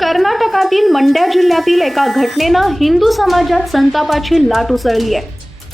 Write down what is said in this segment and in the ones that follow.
कर्नाटकातील मंड्या जिल्ह्यातील एका घटनेनं हिंदू समाजात संतापाची लाट उसळली आहे.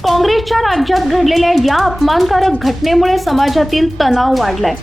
काँग्रेसच्या राज्यात घडलेल्या या अपमानकारक घटनेमुळे समाजातील तणाव वाढलाय.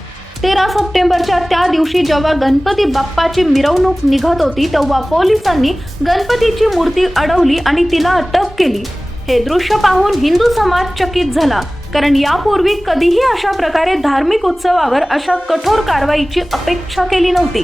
तेरा सप्टेंबरच्या त्या दिवशी जेव्हा गणपती बाप्पाची मिरवणूक निघत होती तेव्हा पोलिसांनी गणपतीची मूर्ती अडवली आणि तिला अटक केली. हे दृश्य पाहून हिंदू समाज चकित झाला. कारण यापूर्वी कधीही अशा प्रकारे धार्मिक उत्सवावर अशा कठोर कारवाईची अपेक्षा केली नव्हती.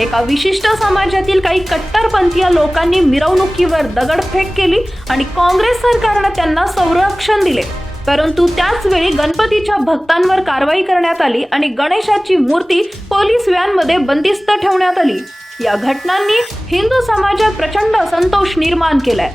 एका विशिष्ट समाजातील काही कट्टरपंथीय लोकांनी मिरवणुकीवर दगडफेक केली आणि काँग्रेस सरकारनं त्यांना संरक्षण दिले. परंतु त्याचवेळी गणपतीच्या भक्तांवर कारवाई करण्यात आली आणि गणेशाची मूर्ती पोलीस व्हॅनमध्ये बंदिस्त ठेवण्यात आली. या घटनांनी हिंदू समाजात प्रचंड असंतोष निर्माण केलाय.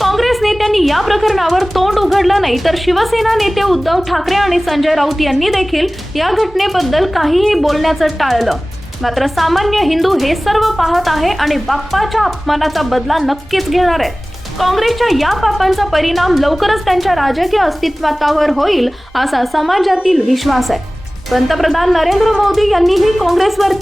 काँग्रेस नेत्यांनी या प्रकरणावर तोंड उघडलं नाही तर शिवसेना नेते उद्धव ठाकरे आणि संजय राऊत यांनी देखील या घटनेबद्दल काहीही बोलण्याचं टाळलं. मात्र सामान्य हिंदू हे सर्व पाहत आहे आणि बाप्पाच्या अपमानाचा बदला नक्कीच घेणार आहे काँग्रेसच्या या पापांचा परिणाम लवकरच त्यांच्या राजकीय अस्तित्वावर होईल असा समाजातील विश्वास आहे. पंतप्रधान नरेंद्र मोदी यांनीही काँग्रेसवर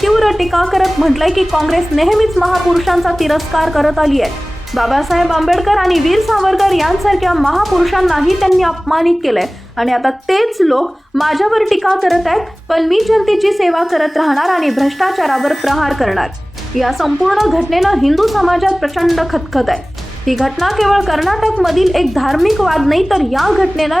तीव्र टीका करत म्हटलंय की काँग्रेस नेहमीच महापुरुषांचा तिरस्कार करत आली आहे. बाबासाहेब आंबेडकर आणि वीर सावरकर यांसारख्या महापुरुषांनाही त्यांनी अपमानित केलंय. आणि आता तेच लोक माझ्यावर टीका करत आहेत पण मी जनतेची सेवा करत राहणार आणि भ्रष्टाचारावर प्रहार करणार. या संपूर्ण घटनेनं हिंदू समाजात प्रचंड खतखत आहे. ही घटना केवळ कर्नाटकमधील एक धार्मिक वाद नाही तर या घटनेनं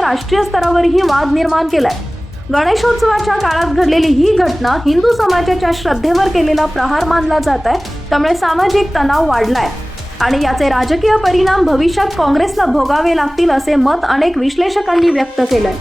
राष्ट्रीय स्तरावरही वाद निर्माण केलाय. गणेशोत्सवाच्या काळात घडलेली ही घटना हिंदू समाजाच्या श्रद्धेवर केलेला प्रहार मानला जात आहे त्यामुळे सामाजिक तणाव वाढलाय. आणि याचे राजकीय परिणाम भविष्यात काँग्रेसला भोगावे लागतील असे मत अनेक विश्लेषकांनी व्यक्त केलंय.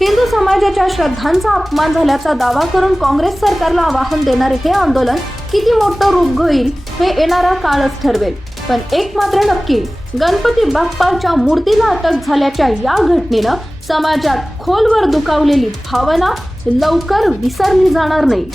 हिंदू समाजाच्या श्रद्धांचा अपमान झाल्याचा दावा करून काँग्रेस सरकारला आवाहन देणारे हे आंदोलन किती मोठं रूप घेईल हे येणारा काळच ठरवेल. पण एक मात्र नक्की गणपती बाप्पाच्या मूर्तीला अटक झाल्याच्या या घटनेनं समाजात खोलवर दुखावलेली भावना लवकर विसरली जाणार नाही.